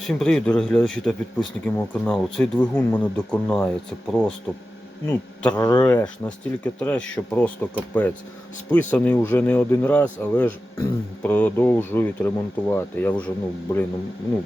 Всім привіт, дорогі глядачі та підписники мого каналу. Цей двигун мене доконає. Це просто ну, треш, настільки треш, що просто капець. Списаний вже не один раз, але ж продовжують ремонтувати. Я вже, ну, блін, ну, ну,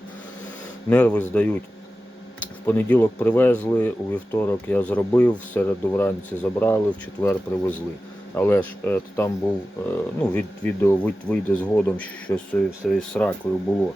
нерви здають. В понеділок привезли, у вівторок я зробив, в середу вранці забрали, в четвер привезли. Але ж е, там був, е, ну, від відео вийде згодом, що з цією сракою було.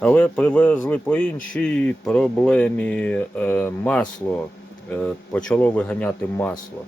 Але привезли по іншій проблемі е, масло. Е, почало виганяти масло.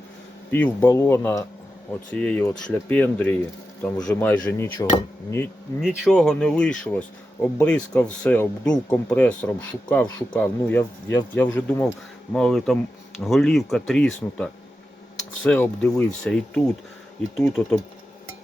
Пів балона оцієї от шляпендрії, там вже майже нічого, ні, нічого не лишилось. Обризкав все, обдув компресором, шукав, шукав. Ну, я, я, я вже думав, мали там голівка тріснута. Все обдивився і тут, і тут от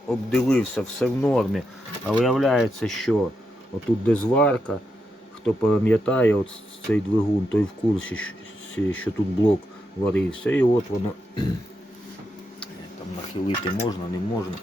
обдивився, все в нормі. А виявляється, що отут де зварка, хто пам'ятає цей двигун, той в курсі, що- що тут блок варився. І от воно там нахилити можна, не можна.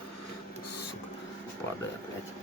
Сука, падає, блядь.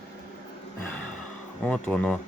От воно,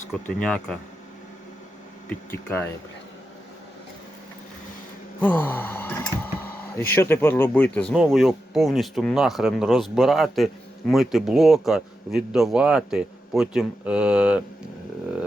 скотиняка підтікає, блядь. І що тепер робити? Знову його повністю нахрен розбирати, мити блока, віддавати, потім е, е,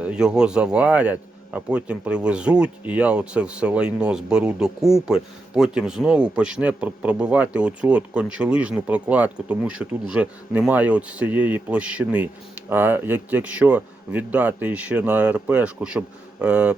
його заварять, а потім привезуть, і я оце все лайно зберу докупи, потім знову почне пробивати оцю от кончелижну прокладку, тому що тут вже немає цієї площини. А як, якщо віддати ще на РПшку, щоб е,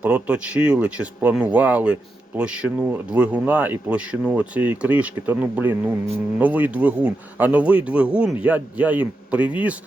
проточили чи спланували площину двигуна і площину цієї кришки, та ну блін, ну новий двигун. А новий двигун я, я їм привіз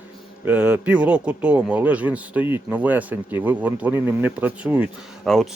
півроку тому, але ж він стоїть новесенький, вони ним не працюють. А от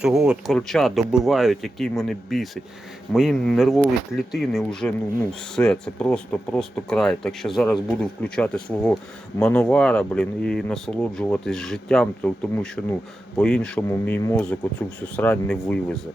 цього от корча добивають, який мене бісить. Мої нервові клітини вже ну, ну все, це просто, просто край. Так що зараз буду включати свого мановара, блін, і насолоджуватись життям, тому що ну, по-іншому мій мозок оцю всю срань не вивезе.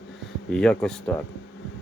І якось так.